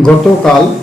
গতকাল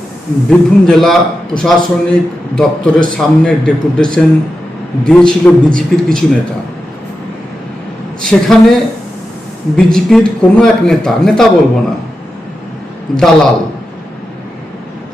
বীরভূম জেলা প্রশাসনিক দপ্তরের সামনে ডেপুটেশন দিয়েছিল বিজেপির কিছু নেতা। সেখানে বিজেপির কোনো এক নেতা নেতা বলব না, দালাল।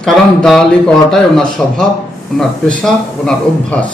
কারণ দালালি করাটাই ওনার স্বভাব, ওনার পেশা, ওনার অভ্যাস।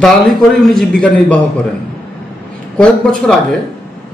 দালালি করে উনি জীবিকা নির্বাহ করেন। কয়েক বছর আগে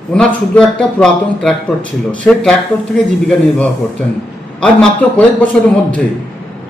ওনার শুধু একটা পুরাতন ট্র্যাক্টর ছিল, সেই ট্র্যাক্টর থেকে জীবিকা নির্বাহ করতেন। আর মাত্র কয়েক বছরের মধ্যেই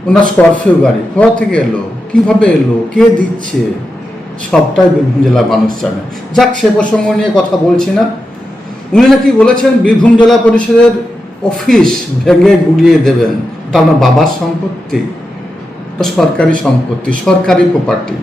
ওনার স্করপিও গাড়ি কোথা থেকে এলো? কীভাবে এলো? কে দিচ্ছে? সবটাই বীরভূম জেলার মানুষ জানে। যাক, সে প্রসঙ্গ নিয়ে কথা বলছি না। উনি নাকি বলেছেন বীরভূম জেলা পরিষদের অফিস ভেঙে গুড়িয়ে দেবেন। ওটা আমার বাবার সম্পত্তি সরকারি সম্পত্তি? সরকারি প্রপার্টি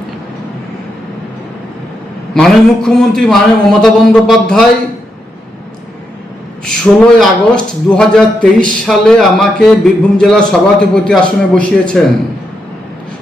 মাননীয় মুখ্যমন্ত্রী মাননীয় মমতা বন্দ্যোপাধ্যায় ষোলোই আগস্ট দু হাজার তেইশ সালে আমাকে বীরভূম জেলা সভাধিপতি আসনে বসিয়েছেন।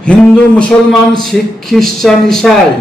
হিন্দু, মুসলমান, শিখ, খ্রিস্টান, ইসাই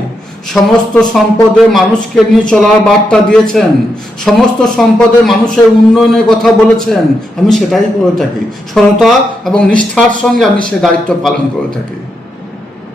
সমস্ত সম্পদে মানুষকে নিয়ে চলার বার্তা দিয়েছেন। সমস্ত সম্পদে মানুষের উন্নয়নের কথা বলেছেন। আমি সেটাই করে থাকি। সততা এবং নিষ্ঠার সঙ্গে আমি সে দায়িত্ব পালন করে থাকি।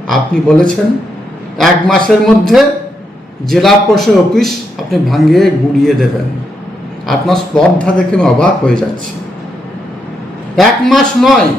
আপনি বলেছেন, এক মাসের মধ্যে জেলা পরিষদ অফিস আপনি ভাঙিয়ে গুড়িয়ে দেবেন। আপনার স্পর্ধা দেখে আমি অবাক হয়ে যাচ্ছি। এক মাস নয়,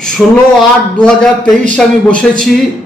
ষোলো আট দু হাজার তেইশে আমি বসেছি,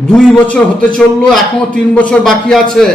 দুই বছর হতে চলল, এখনও তিন বছর বাকি আছে।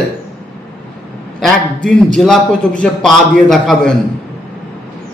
একদিন জেলা কোচ অফিসে পা দিয়ে দেখাবেন।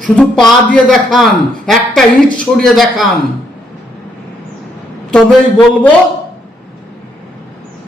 শুধু পা দিয়ে দেখান, একটা ইট সরিয়ে দেখান। তবেই বলব,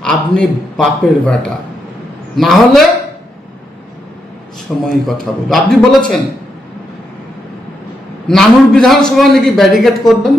আপনি বাপের বেটা। না হলে সময়ই কথা বলব আপনি বলেছেন, নানুর বিধানসভায় নাকি ব্যারিকেড করবেন?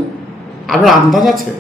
আপনার আন্দাজ আছে?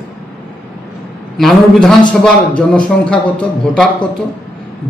নানুর বিধানসভার জনসংখ্যা কত, ভোটার কত?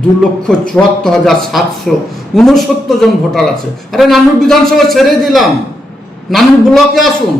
দু লক্ষ চুয়াত্তর হাজার সাতশো উনসত্তর জন ভোটার আছে। আরে নানুর বিধানসভা ছেড়ে দিলাম। নানুর ব্লকে আসুন।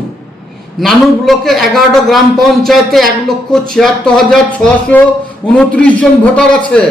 নানুর ব্লকে এগারোটা গ্রাম পঞ্চায়েতে এক লক্ষ ছিয়াত্তর হাজার ছশো উনত্রিশ জন ভোটার আছে।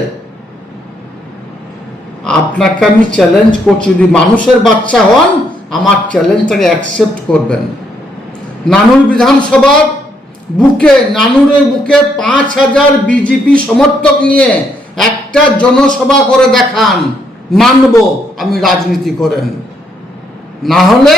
আপনাকে আমি চ্যালেঞ্জ করছি, যদি মানুষের বাচ্চা হন, আমার চ্যালেঞ্জটাকে অ্যাকসেপ্ট করবেন। নানুর বিধানসভার বুকে, নানুরের বুকে পাঁচ হাজার বিজেপি সমর্থক নিয়ে একটা জনসভা করে দেখান। মানব, আমি রাজনীতি করেন। না হলে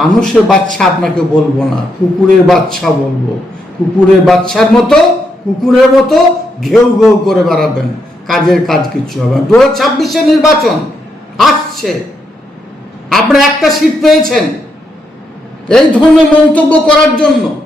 মানুষের বাচ্চা আপনাকে বলব না, কুকুরের বাচ্চা বলব। কুকুরের বাচ্চার মতো, কুকুরের মতো ঘেউ ঘেউ করে বেড়াবেন। কাজের কাজ কিচ্ছু হবে দু হাজার ছাব্বিশে নির্বাচন আসছে। আপনারা একটা সিট পেয়েছেন। এই ধরনের মন্তব্য করার জন্য।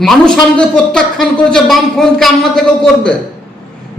মানুষ আমাদের প্রত্যাখ্যান করেছে, বামফ্রন্টকে থেকেও করবে।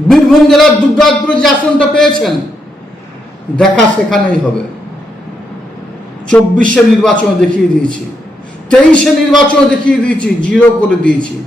বীরভূম জেলার দুর্গাপুরে যে আসনটা পেয়েছেন, দেখা সেখানেই হবে। চব্বিশে নির্বাচন দেখিয়ে দিয়েছি। তেইশে নির্বাচন দেখিয়ে দিয়েছি, জিরো করে দিয়েছি।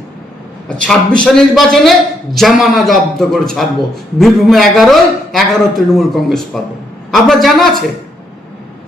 ছাব্বিশে নির্বাচনে জামানা জব্দ করে ছাড়বো। বীরভূমে এগারোয় এগারো তৃণমূল কংগ্রেস পাবো আপনার জানা আছে?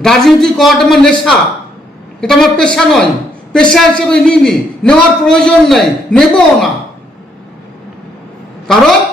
রাজনীতি করাটা আমার নেশা। এটা আমার পেশা নয়। পেশা হিসেবে নিইনি। নেওয়ার প্রয়োজন নেই। নেবও না। কারণ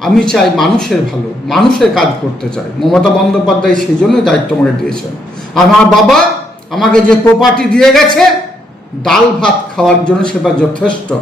আমি চাই মানুষের ভালো, মানুষের কাজ করতে চাই। মমতা বন্দ্যোপাধ্যায় সেই জন্যই দায়িত্ব আমাকে দিয়েছেন। আমার বাবা আমাকে যে প্রপার্টি দিয়ে গেছে ডাল ভাত খাওয়ার জন্য সেটা যথেষ্ট।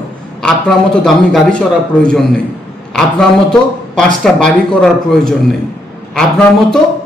আপনার মতো দামি গাড়ি চড়ার প্রয়োজন নেই। আপনার মতো পাঁচটা বাড়ি করার প্রয়োজন নেই। আপনার মতো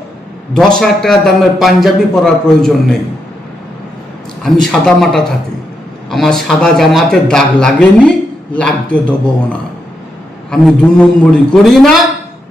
দশ হাজার টাকা দামের পাঞ্জাবি পরার প্রয়োজন নেই। আমি সাদা মাটা থাকি। আমার সাদা জামাতে দাগ লাগেনি, লাগতে দেবও না। আমি দু নম্বরই করি না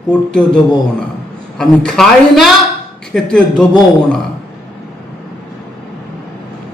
করতে দেবও না। আমি খাই না, খেতে দেবও না।